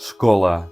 Школа.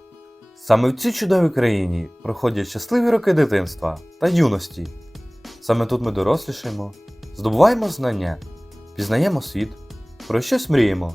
Саме в цій чудовій країні проходять щасливі роки дитинства та юності. Саме тут ми дорослішаємо, здобуваємо знання, пізнаємо світ, про щось мріємо.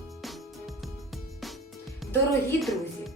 Дорогі друзі,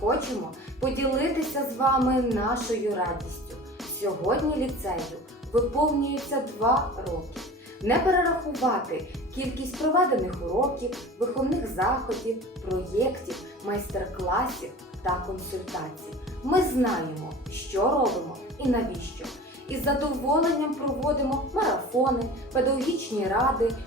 хочемо поділитися з вами нашою радістю. Сьогодні ліцею виповнюється два роки. Не перерахувати кількість проведених уроків, виховних заходів, проєктів, майстер-класів та консультацій. Ми знаємо, що робимо і навіщо. Із задоволенням проводимо марафони, педагогічні ради,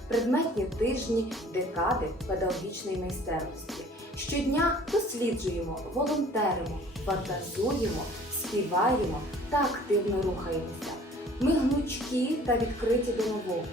предметні тижні, декади педагогічної майстерності. Щодня досліджуємо, волонтеримо, фантазуємо, співаємо та активно рухаємося. Ми гнучкі та відкриті до нового.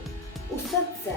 Усе це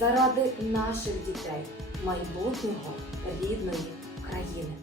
заради наших дітей, майбутнього рідної країни.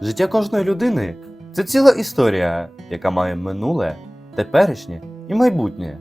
Життя кожної людини це ціла історія, яка має минуле, теперішнє і майбутнє.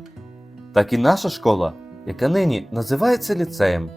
Так і наша школа, яка нині називається ліцеєм,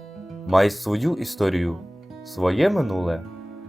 має свою історію, своє минуле.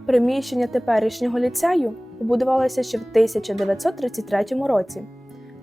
Приміщення теперішнього ліцею побудувалося ще в 1933 році.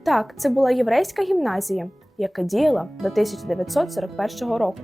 Так, це була єврейська гімназія, яка діяла до 1941 року.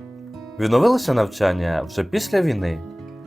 Відновилося навчання вже після війни.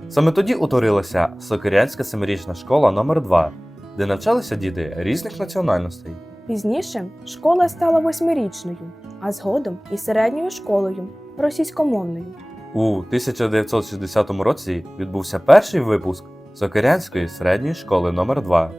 Саме тоді утворилася Сокирянська семирічна школа номер 2 де навчалися діти різних національностей. Пізніше школа стала восьмирічною, а згодом і середньою школою російськомовною. У 1960 році відбувся перший випуск Сокирянської середньої школи номер 2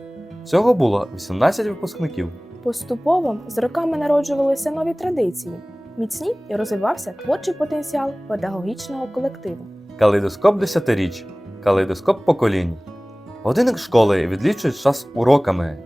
Всього було 18 випускників. Поступово з роками народжувалися нові традиції, міцні і розвивався творчий потенціал педагогічного колективу. Калейдоскоп десятиріч, калейдоскоп поколінь. Годинник школи відлічує час уроками,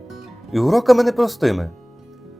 і уроками непростими.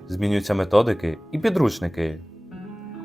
Змінюються методики і підручники.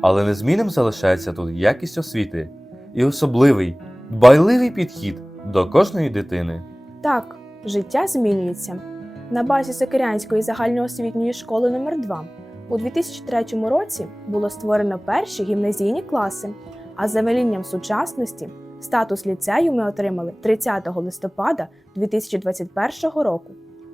Але незмінним залишається тут якість освіти і особливий, дбайливий підхід до кожної дитини. Так, життя змінюється. На базі Сокирянської загальноосвітньої школи номер 2 у 2003 році було створено перші гімназійні класи, а за велінням сучасності статус ліцею ми отримали 30 листопада 2021 року.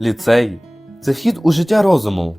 Ліцей це вхід у життя розуму,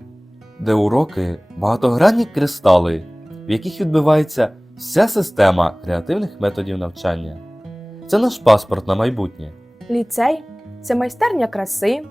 де уроки багатогранні кристали, в яких відбивається вся система креативних методів навчання. Це наш паспорт на майбутнє. Ліцей це майстерня краси,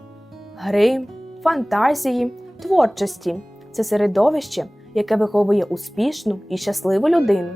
гри, фантазії, творчості. Це середовище, яке виховує успішну і щасливу людину.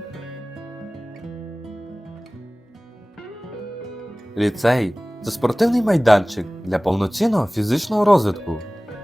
Ліцей це спортивний майданчик для повноцінного фізичного розвитку,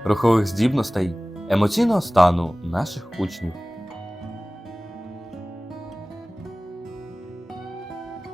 рухових здібностей, емоційного стану наших учнів.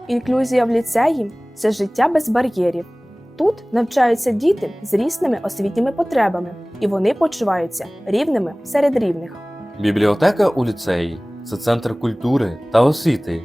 Інклюзія в ліцеї це життя без бар'єрів. Тут навчаються діти з різними освітніми потребами, і вони почуваються рівними серед рівних. Бібліотека у ліцеї це центр культури та освіти.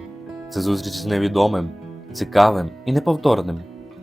Це зустріч з невідомим, цікавим і неповторним.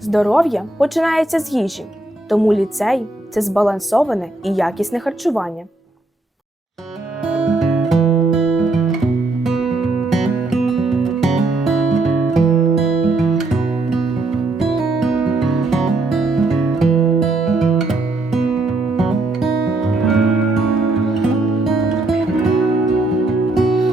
Здоров'я починається з їжі, тому ліцей це збалансоване і якісне харчування.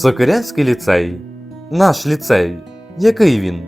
Сокирянський ліцей. Наш ліцей. Який він?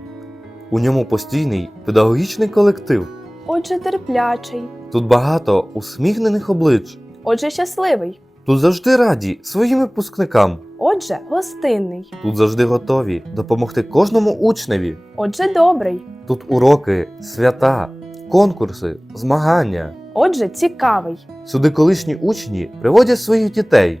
У ньому постійний педагогічний колектив. Отже, терплячий. Тут багато усміхнених облич. Отже, щасливий. Тут завжди раді своїм випускникам. Отже, гостинний. Тут завжди готові допомогти кожному учневі. Отже, добрий. Тут уроки, свята, конкурси, змагання. Отже, цікавий. Сюди колишні учні приводять своїх дітей.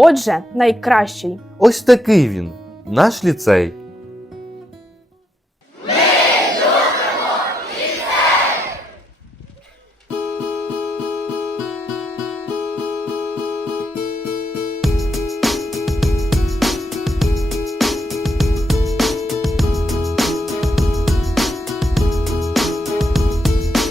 Отже, найкращий. Ось такий він, наш ліцей.